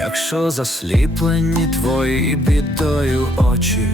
Якщо засліплені твої бідою очі,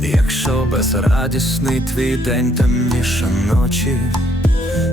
якщо безрадісний твій день темніше ночі,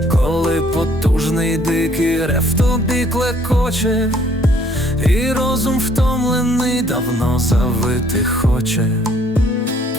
коли потужний дикий рев тобі клекоче, і розум втомлений давно завити хоче.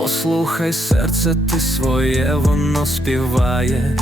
Послухай серце ти своє, воно співає,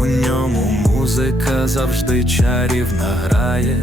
у ньому музика завжди чарівна грає.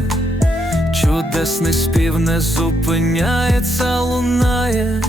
Чудесний спів не зупиняється, лунає,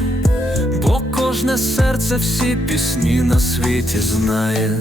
бо кожне серце всі пісні на світі знає.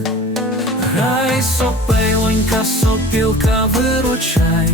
Грай, сопейлонька, сопілка, виручай,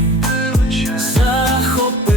захопив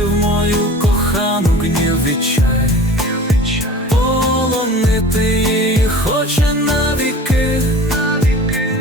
хоче навіки,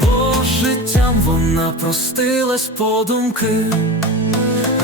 бо життям вона простилась подумки.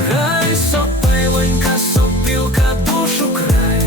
Грай, сопилонька, сопілка, душу край,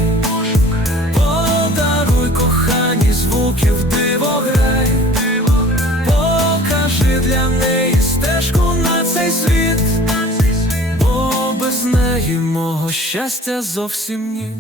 подаруй кохані звуків диво грай, покажи для неї стежку на цей світ, бо без неї мого щастя зовсім ні.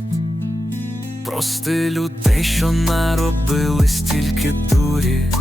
Прости людей, що наробили стільки дурі,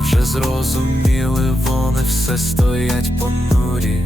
вже зрозуміли, вони все стоять понурі.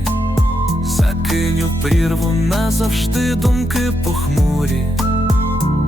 Закинь у прірву назавжди думки похмурі,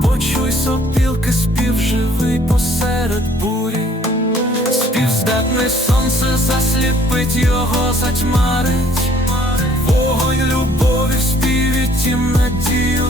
почуй сопілки, спів живий посеред бурі, спів здатне сонце засліпить його, затьмарить, вогонь любові в співі тім надію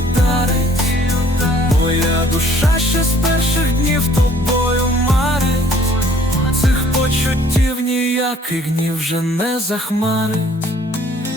ніякий гнів вже не захмарить.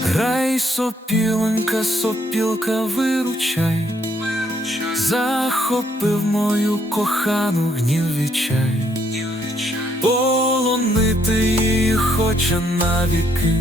Грай, сопілонька, сопілка, виручай, захопив мою кохану гнів відчай, полонити її хоче навіки,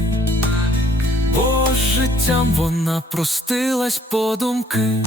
бо життям вона простилась подумки.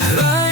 Грай,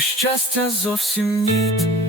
щастя зовсім ні.